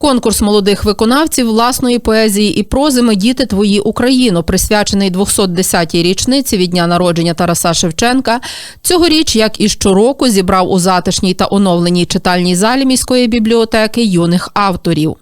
Конкурс молодих виконавців власної поезії і прози «Ми діти твої Україно, присвячений 210-й річниці від дня народження Тараса Шевченка. Цьогоріч, як і щороку, зібрав у затишній та оновленій читальній залі міської бібліотеки юних авторів.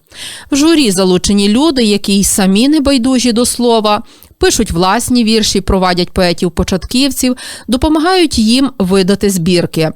В журі залучені люди, які й самі не байдужі до слова. Пишуть власні вірші, провадять поетів-початківців, допомагають їм видати збірки.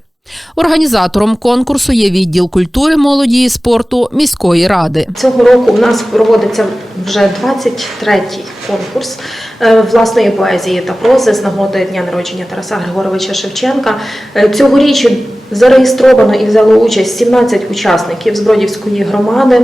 Організатором конкурсу є відділ культури, молоді і спорту міської ради. Цього року у нас проводиться вже 23-й конкурс е, власної поезії та прози з нагоди дня народження Тараса Григоровича Шевченка. Е, Цьогоріч зареєстровано і взяло участь 17 учасників з Бродівської громади.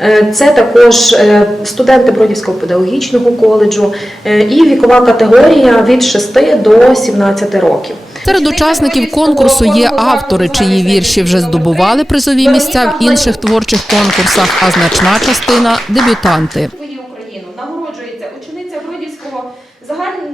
Е, Це також е, студенти Бродівського педагогічного коледжу е, і вікова категорія від 6 до 17 років. Серед учасників конкурсу є автори, чиї вірші вже здобували призові місця в інших творчих конкурсах, а значна частина дебютанти. Україну нагороджується учениця Бродівського загального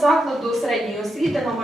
закладу середньої освіти номер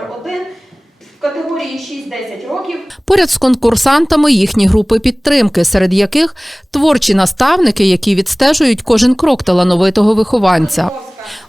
1 в категорії 6-10 років. Поряд з конкурсантами їхні групи підтримки, серед яких творчі наставники, які відстежують кожен крок талановитого вихованця.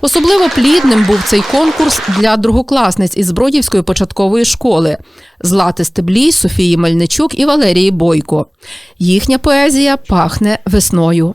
Особливо плідним був цей конкурс для другокласниць із Бродівської початкової школи Злати Стеблій, Софії Мельничук і Валерії Бойко. Їхня поезія пахне весною.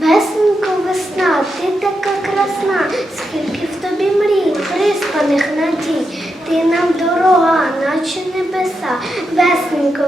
Весенько весна, ти така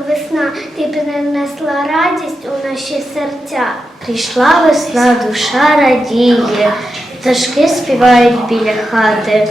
весна, ти принесла радість у наші серця. Прийшла весна, душа радіє, пташки співають біля хати.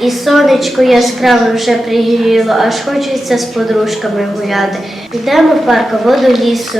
І сонечко яскраве вже пригріло, аж хочеться з подружками гуляти. Підемо в парк, воду лісу,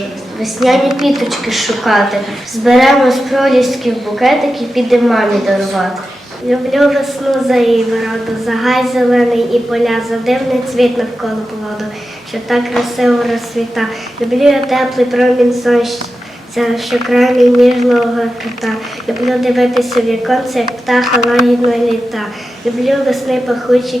весняні квіточки шукати. Зберемо з пролісків букетик і підемо мамі дарувати. Люблю весну за її вроду, за гай зелений і поля, за дивний цвіт навколо плоду, що так красиво розцвіта. Люблю я теплий промінь сонця, що край ніжного кота. Люблю дивитися в віконце, як птаха лагідно літа. Люблю весни пахучі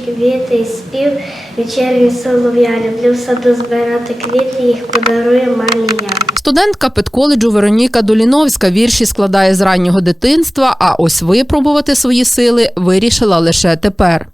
квіти і спів вечірній солов'я. Люблю в саду збирати квіти, їх подарую мамі я. Студентка педколеджу Вероніка Доліновська вірші складає з раннього дитинства, а ось випробувати свої сили вирішила лише тепер.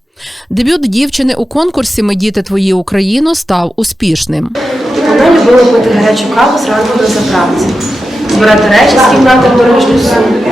Дебют дівчини у конкурсі Ми діти твої Україно став успішним. Вона любила пити гарячу каву зранку на заправці, збирати речі з кімнати в дорожню сумку,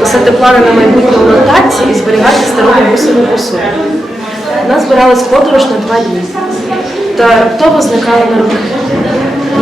писати плани на майбутню нотації і зберігати стару бабусину посуду. Вона збиралась подорож на два дні та раптово зникала на роки.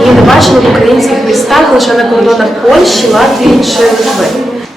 Її не бачили в українських містах лише на кордонах Польщі, Латвії чи Литви.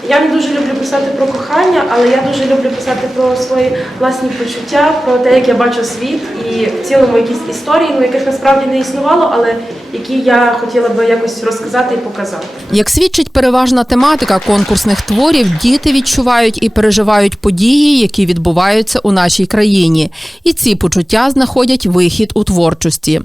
Я не дуже люблю писати про кохання, але я дуже люблю писати про свої власні почуття, про те, як я бачу світ і в цілому якісь історії, ну яких насправді не існувало, але які я хотіла би якось розказати і показати. Як свідчить переважна тематика конкурсних творів, діти відчувають і переживають події, які відбуваються у нашій країні, і ці почуття знаходять вихід у творчості.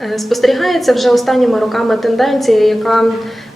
Е, Спостерігається вже останніми роками тенденція, яка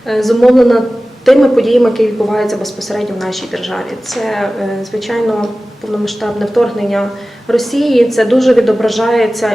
е, зумовлена тими подіями, які відбуваються безпосередньо в нашій державі. Це, е, звичайно, повномасштабне вторгнення Росії. Це дуже відображається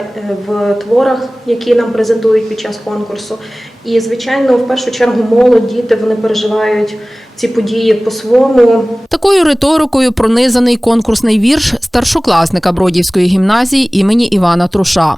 в творах, які нам презентують під час конкурсу. І, звичайно, в першу чергу молодь, діти вони переживають ці події по-своєму. Такою риторикою пронизаний конкурсний вірш старшокласника Бродівської гімназії імені Івана Труша.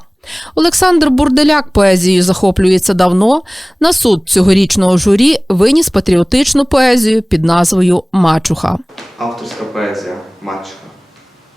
Олександр Бурделяк поезією захоплюється давно. На суд цьогорічного журі виніс патріотичну поезію під назвою Мачуха. Авторська поезія Мачуха.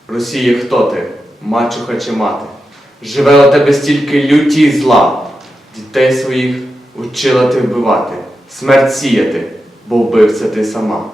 Росії, хто ти? Мачуха чи мати? Живе у тебе стільки люті й зла. Дітей своїх учила ти вбивати, смерть сіяти, бо вбивця ти сама.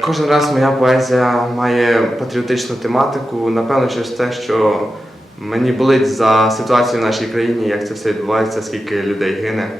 Кожен раз моя поезія має патріотичну тематику, напевно, через те, що мені болить за ситуацію в нашій країні, як це все відбувається, скільки людей гине.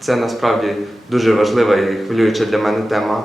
Це насправді дуже важлива і хвилююча для мене тема.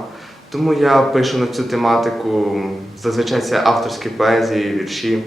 Тому я пишу на цю тематику. Зазвичай це авторські поезії, вірші.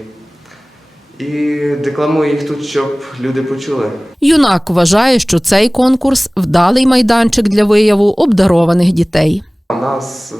І декламую їх тут, щоб люди почули. Юнак вважає, що цей конкурс вдалий майданчик для вияву обдарованих дітей. У нас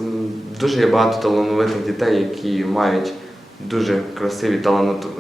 дуже є багато талановитих дітей, які мають дуже красиві,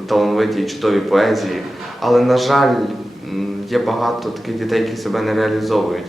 талановиті і чудові поезії. Але, на жаль, є багато таких дітей, які себе не реалізовують.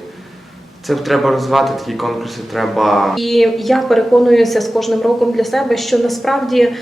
Це треба розвивати, такі конкурси треба І я переконуюся з кожним роком для себе, що насправді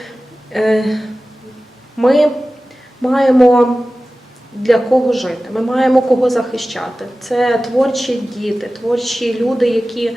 е, ми маємо для кого жити, ми маємо кого захищати. Це творчі діти, творчі люди, які,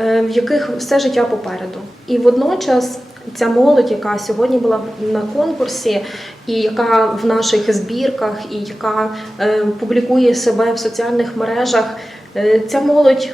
е, в яких все життя попереду. І водночас ця молодь, яка сьогодні була на конкурсі, і яка в наших збірках, і яка е, публікує себе в соціальних мережах, е, ця молодь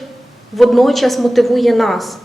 водночас мотивує нас.